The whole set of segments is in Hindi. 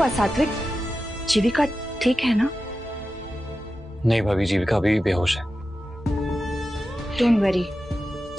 हुआ सात्विक? जीविका ठीक है ना? नहीं भाभी जीविका अभी भी बेहोश है। डोंट वरी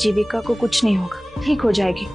जीविका को कुछ नहीं होगा ठीक हो जाएगी।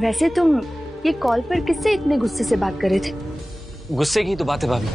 वैसे तुम ये कॉल पर किससे इतने गुस्से से बात कर रहे थे? गुस्से की तो बात है भाभी।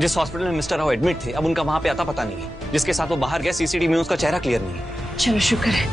जिस हॉस्पिटल में मिस्टर राव एडमिट थे अब उनका वहाँ पे आता पता नहीं है। जिसके साथ वो बाहर गया सीसीटीवी में उसका चेहरा क्लियर नहीं है। चलो शुक्र है।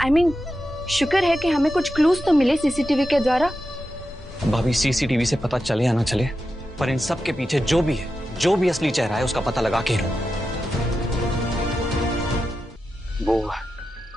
आई I मीन mean, शुक्र है कि हमें कुछ क्लूज तो मिले सीसीटीवी के द्वारा। भाभी सीसीटीवी से पता चले या ना चले, पर इन सब के पीछे जो भी है, जो भी असली चेहरा है, उसका पता लगा के वो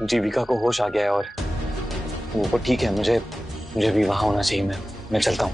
जीविका को होश आ गया है और वो ठीक है, मुझे मुझे भी वहाँ होना चाहिए, मैं मैं चलता हूँ।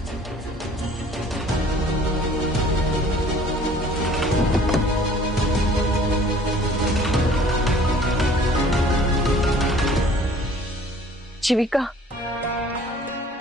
जीविका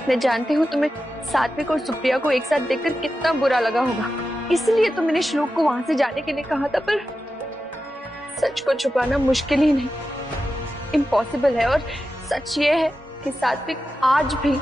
मैं जानती हूँ तुम्हें सात्विक और सुप्रिया को एक साथ देखकर कितना बुरा लगा होगा। इसलिए तो मैंने श्लोक को वहाँ से जाने के लिए कहा था, पर सच को छुपाना मुश्किल ही नहीं। इम्पॉसिबल है और सच ये है कि सात्विक आज भी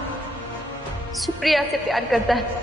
सुप्रिया से प्यार करता है।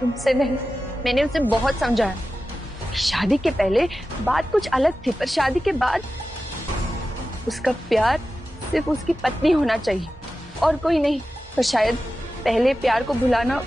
तुमसे नहीं, मैंने उसे बहुत समझाया शादी के पहले बात कुछ अलग थी, पर शादी के बाद उसका प्यार सिर्फ़ उसकी पत्नी होना चाहिए और कोई नहीं। पर शायद पहले प्यार को भुलाना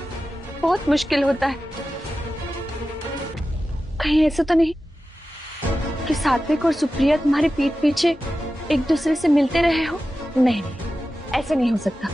बहुत मुश्किल होता है। कहीं ऐसा तो नहीं कि सात्विक और सुप्रिया तुम्हारे पीठ पीछे एक दूसरे से मिलते रहे हो? नहीं नहीं, ऐसा नहीं हो सकता।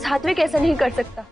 सात्विक ऐसा नहीं कर सकता।